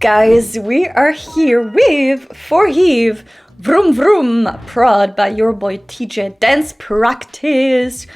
Guys, we are here with For Heave Vroom Vroom, prod by your boy TJ Dance Practice.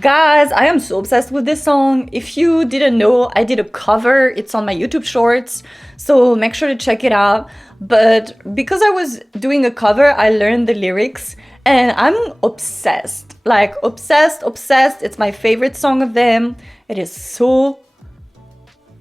Guys, I am so obsessed with this song. If you didn't know, I did a cover. It's on my YouTube shorts, so make sure to check it out. But because I was doing a cover, I learned the lyrics and I'm obsessed. Like, obsessed, obsessed. It's my favorite song of them. It is so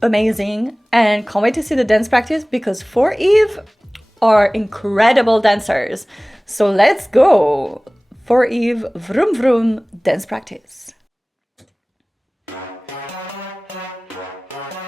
amazing and can't wait to see the dance practice because For Eve are incredible dancers. So let's go For Eve Vroom Vroom dance practice.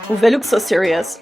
Oh, they look so serious.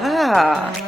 Ah.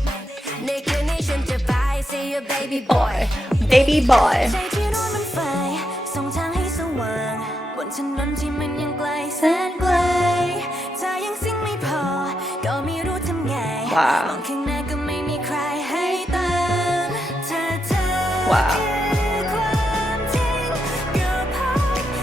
ในคืนนี้ฉันจะไป See you baby boy Boy. Baby boy. ใจที่ร้อนมันไฟส่งทางให้สว่างบนถนนที่มันยังไกลแสนไกลถ้ายังสิ่งไม่พอ ก็ไม่รู้ทำไงว้าวมองข้างหน้าก็ไม่มีใครให้เติมเธอเธอว้าวคือความจริงก็พอ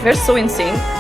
They're so in sync.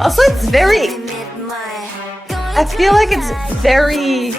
Also, it's very. I feel like it's very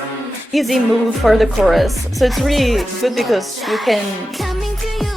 easy move for the chorus. So it's really good because you can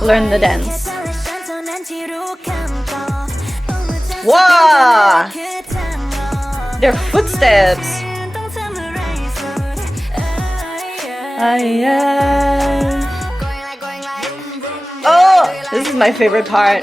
learn the dance. Wow! Their footsteps. Oh, this is my favorite part.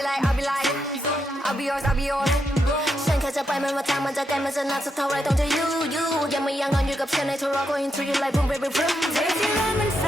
ฉันแค่จะไปไม่ว่าทางมันจะไกลมันจะนานสักเท่าไรต้องจะอยู่อยู่ยังไม่อยากนอนอยู่กับฉันในโทร going through you like boom baby boom ใจที่ร้อนมันไฟ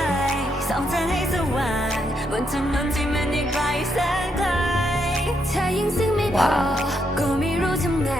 ส่องทางให้สว่างบนถนนที่มันยังไกลแสนไกลถ้ายังสิ่งไม่พอก็ไม่รู้ทำไง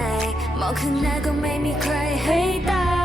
มองข้างหน้าก็ไม่มีใครให้ตา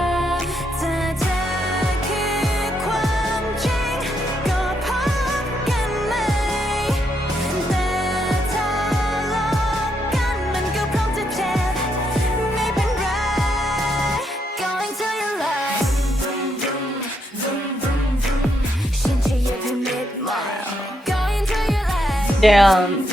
down.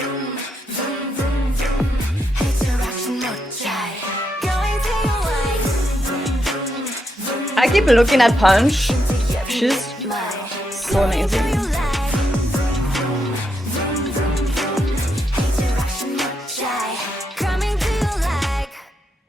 I keep looking at Punch. She's so amazing.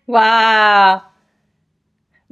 Wow.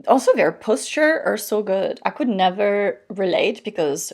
Also, their posture are so good. I could never relate because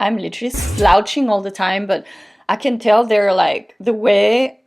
I'm literally slouching all the time, but I can tell they're like the way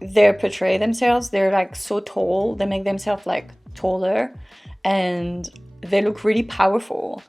they portray themselves, they're like so tall, they make themselves like taller and they look really powerful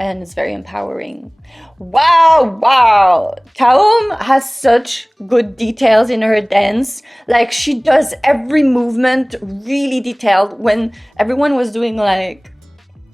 and it's very empowering. Wow, wow. Taom has such good details in her dance. Like she does every movement really detailed. When everyone was doing like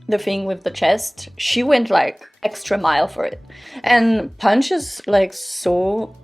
the thing with the chest, she went like extra mile for it. And Punch is like so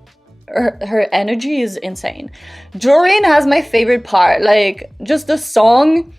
her, her energy is insane. Doreen has my favorite part. Like just the song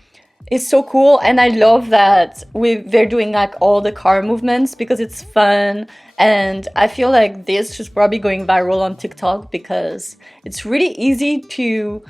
is so cool and I love that we they're doing like all the car movements because it's fun and I feel like this is probably going viral on TikTok because it's really easy to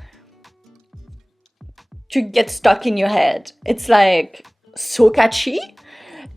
to get stuck in your head. It's like so catchy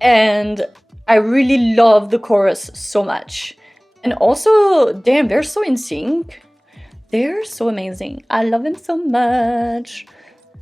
and I really love the chorus so much. And also, damn, they're so in sync. They're so amazing. I love them so much.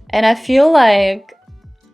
And I feel like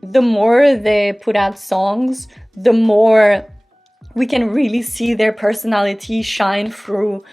the more they put out songs, the more we can really see their personality shine through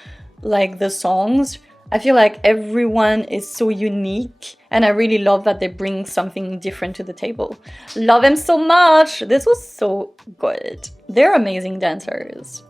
like the songs. I feel like everyone is so unique, and I really love that they bring something different to the table. Love them so much! This was so good. They're amazing dancers.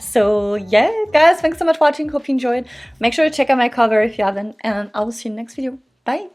So, yeah, guys, thanks so much for watching. Hope you enjoyed. Make sure to check out my cover if you haven't, and I will see you in the next video. Bye!